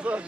Слава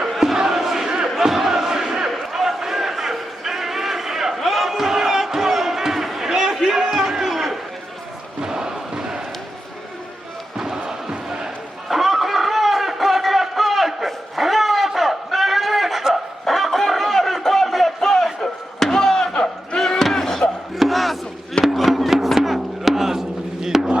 E...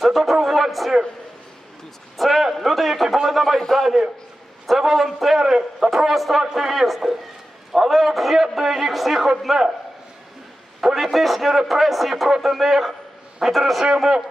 Це добровольці, це люди, які були на Майдані, це волонтери та просто активісти. Але об'єднує їх всіх одне. Політичні репресії проти них від режиму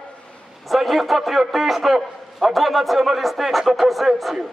за їх патріотичну або націоналістичну позицію.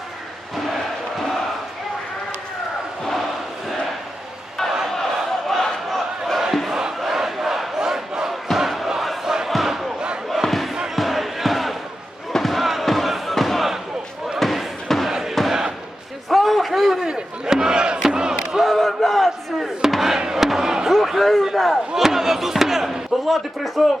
До влади прийшов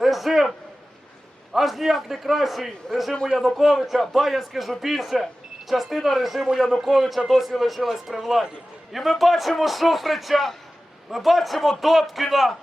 режим, аж ніяк не кращий режиму Януковича, Бая скажу більше, частина режиму Януковича досі лишилась при владі. І ми бачимо Шуфрича, ми бачимо Добкіна,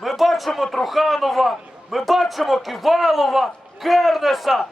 ми бачимо Труханова, ми бачимо Ківалова, Кернеса.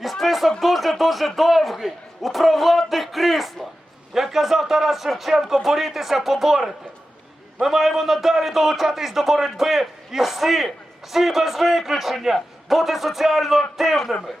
І список дуже-дуже довгий у провладних кріслах. Як казав Тарас Шевченко, борітеся, поборете. Ми маємо надалі долучатись до боротьби і всі, всі без виключення, бути соціально активними.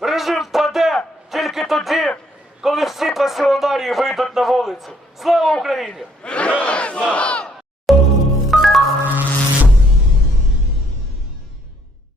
Режим впаде тільки тоді, коли всі пасіонарії вийдуть на вулицю. Слава Україні!